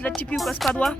źle ci piłka spadła?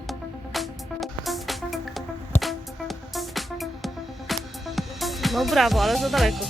No brawo, ale za daleko.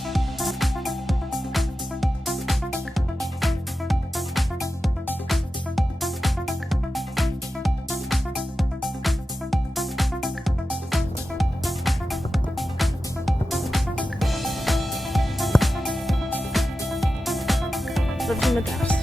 Zobaczymy teraz.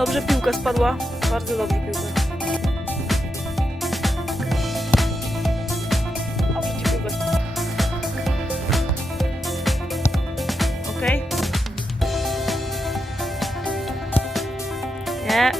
Dobrze piłka spadła. Bardzo dobrze piłka. Dobrze ci piłka spadła. Okej. Nie.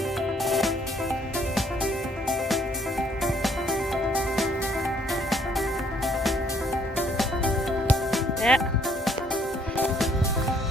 Nie.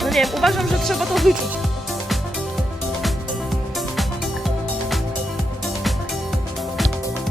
No nie wiem, uważam, że trzeba to wyczuć.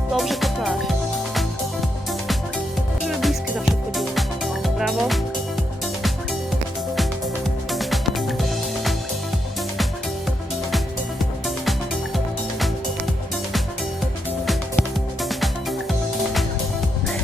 Dobrze kopasz. Żeby bliskie zawsze wchodziły. Brawo.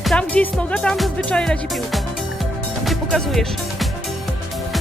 Tam, gdzie jest noga, tam zazwyczaj leci piłka. Tam, gdzie pokazujesz.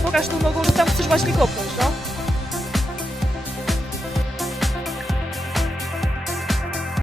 Pokaż tą nogą, że tam chcesz właśnie kopnąć, no.